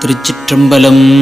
திருச்சிற்றம்பலம்.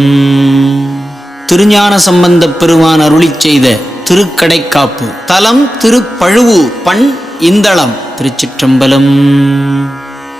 திருஞான சம்பந்தப் பெருமான் அருளி செய்த திருக்கடைக்காப்பு. தலம் திருப்பழுவூர் பண் இந்தளம். திருச்சிற்றம்பலம்.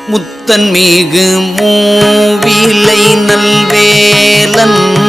முத்தன் மீகு மூவிலை நல்வேலன்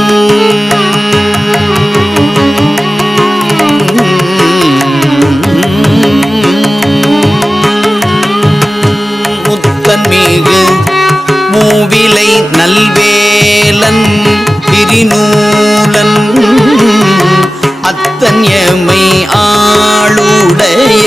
எமை ஆளுடைய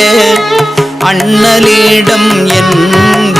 அண்ணலிடம் என்ப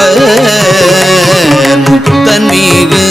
முத்தன் மீது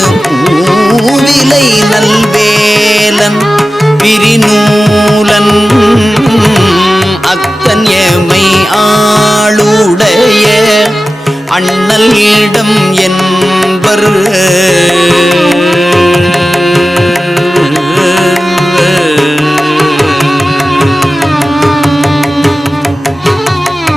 மூவிலை நல்வேலன் பிரிநூலன் அத்தன் எமை ஆளுடைய அண்ணலிடம் என்பர்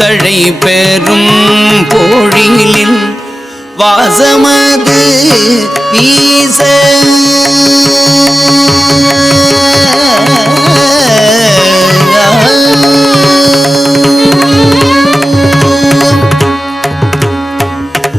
தழை பெறும் போழிலின் வாசமது வீச.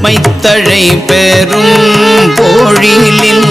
மைத்தழை பெறும் போழிலில்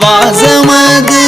வாசமது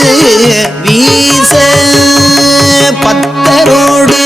வீச. பத்தரோடு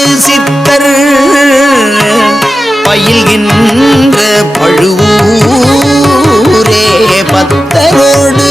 பயில்கின்ற பழுவூரே பத்தரோடு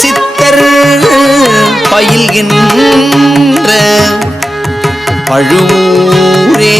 சித்தர் பயில்கின்ற பழுவூரே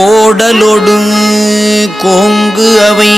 கோடலொடு கோங்கு அவை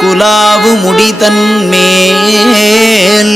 குலாவு முடிதன் மேல்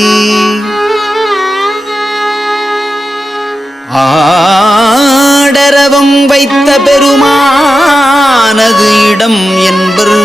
ஆடரவம் வைத்த பெருமானது இடம் என்பது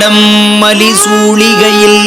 மாடம் மலி சூழிகையில்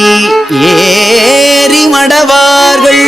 ஏறி மடவார்கள்.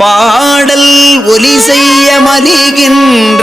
பாடல் ஒலி செய்ய மலிகின்ற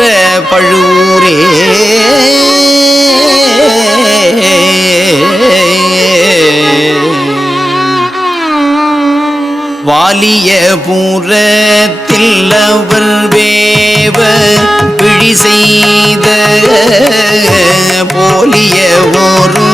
பழுவூரே வாலிய பூரத்தில் அவர் வேவ பிழி செய்த போலிய ஒரு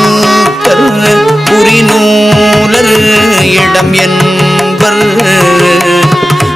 புரிநூலர் இடம் என்பர்.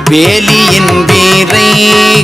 வேலியின் வீரை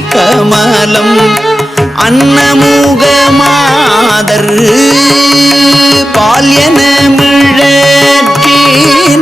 கமலம் அன்னமுகமாதர். பால்யன மிழற்றி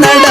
நட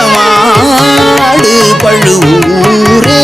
பழுவூரே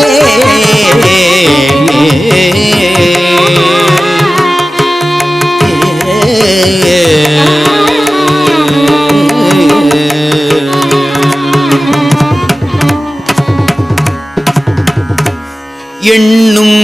எண்ணும்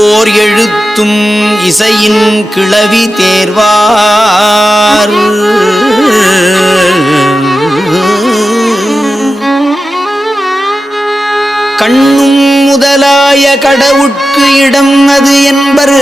ஓர் எழுத்தும் இசையின் கிளவி தேர்வா. கண்ணும் முதலாய கடவுட்கு இடம் அது என்பர்.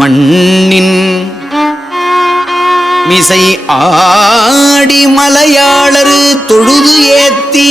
மண்ணின் மிசை ஆடி மலையாளர் தொழுது ஏத்தி.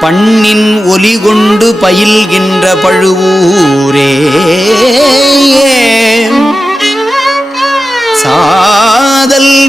பண்ணின் ஒலி கொண்டு பயில்கின்ற பழுவூரே. சா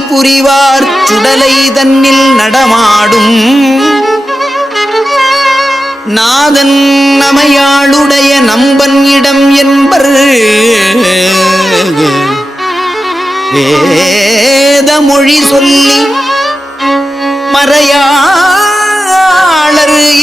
புரிவார் சுடலை தன்னில் நடமாடும். நாதன் நமையாளுடைய நம்பன் இடம் என்பர். வேத மொழி சொல்லி மறையாளர்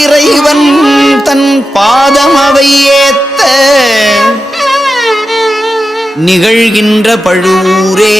இறைவன் தன் பாதம் அவை ஏத்த. நிகழ்கின்ற பழுவூரே.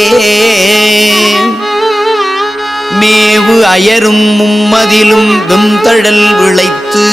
மேவு அயரும் மும்மதிலும் வெம்தழல் விளைத்து.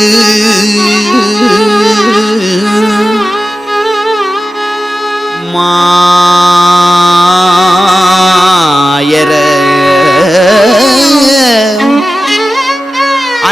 மாயர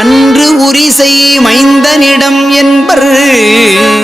அன்று உரிசை மைந்தனிடம் என்பர்.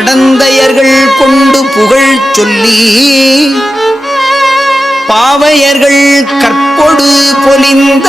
மடந்தையர்கள் கொண்டு புகழ் சொல்லி பாவையர்கள் கற்பொடு பொலிந்த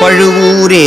பழுவூரே.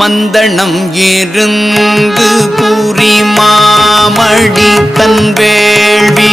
மந்தனம் இருந்து பூரி மாமடி தன் வேள்வி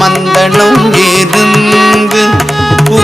மந்தனம் இருந்து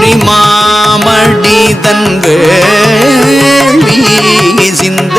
புரி மாமடி தன் வேள்வி சிந்த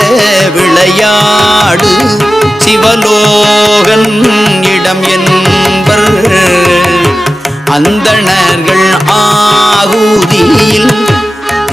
விளையாடு சிவலோகன் இடம் என்பர். அந்தணர்கள் ஆகுதியில்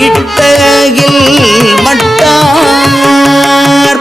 இட்டகில் மட்டார்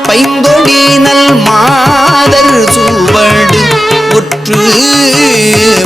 பைந்தொடினல் மாதர் சுவடு ஒற்று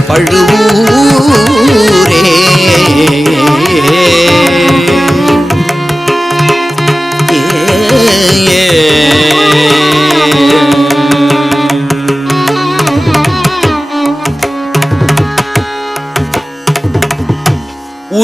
பழுவூரே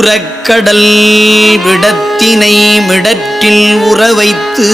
உறக்கடல் விடத்தினை மிடற்றில் உறவைத்து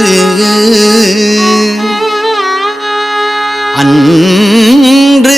அன்று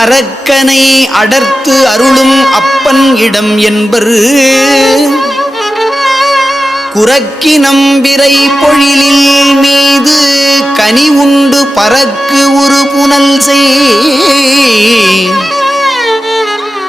அரக்கனை அடர்த்து அருளும் அப்பன் இடம் என்பரு. குரக்கினம் விரை பொழிலில் மீது கனி உண்டு பறக்கு ஒரு புனல் செய்.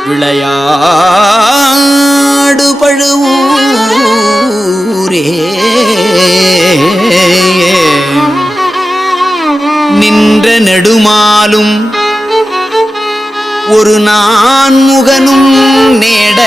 விளையாடு பழுவூரே நின்ற நெடுமாலும் ஒரு நான்முகனும் நேட.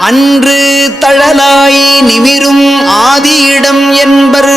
அன்று தழலாய் நிமிரும் ஆதியிடம் என்பர்.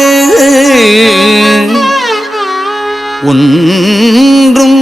ஒன்றும்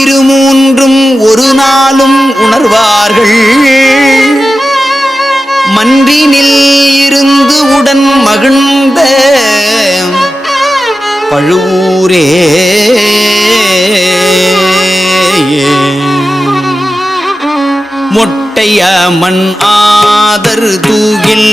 இரு மூன்றும் ஒரு நாளும் உணர்வார்கள். மன்றினில் இருந்து உடன் மகிழ்ந்த பழுவூரே. மொட்டைய மண் ஆதர் தூகில்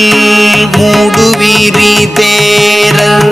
மூடுவீரி தேரர்.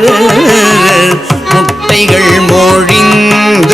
முட்டைகள் மொழிந்த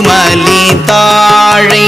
மலி தாழை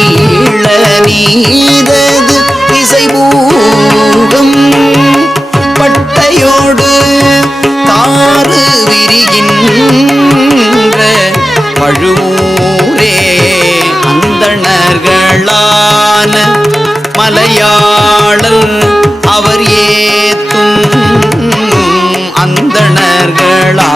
நீதது இசைபூகம் பட்டையோடு தாறு விரிகின்ற பழுவூரே அந்தணர்களான மலையாளர் அவர்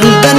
canta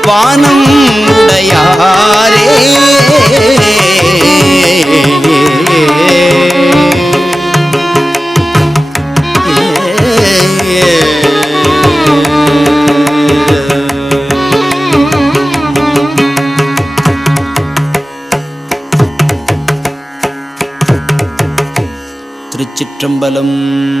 திருச்சிற்றம்பலம்